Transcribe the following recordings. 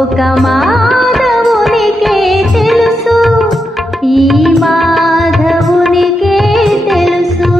ఒక మాధవునికే తెలుసు. ఈ మాధవునికే తెలుసు.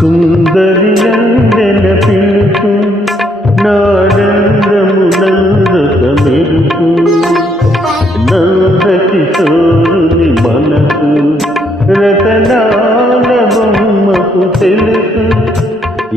సుందరి అందెల పిలుపు నానందము నందక మెరుపు. నందకితో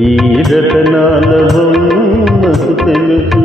ఈ రతనాల బొమ్మకు తెలుసు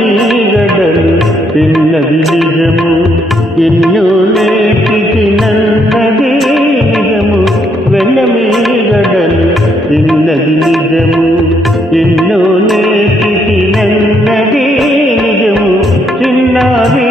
తీరదలు తిన్నది నిజము. ఎన్నో నేటికి నన్నది నిజము. వెన్నమీరదలు తిన్నది నిజము. ఎన్నో నేటికి నన్నది నిజము. చిన్నది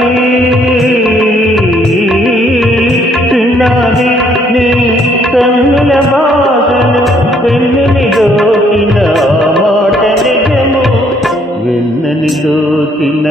చిన్నది నీ కన్నుల బాధను పెన్నుని దోచిన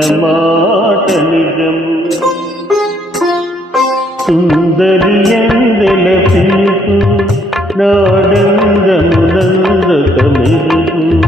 మాట నిజం. సుందరి అందెల పిలుపు నాడంగమునందక మెరుగు.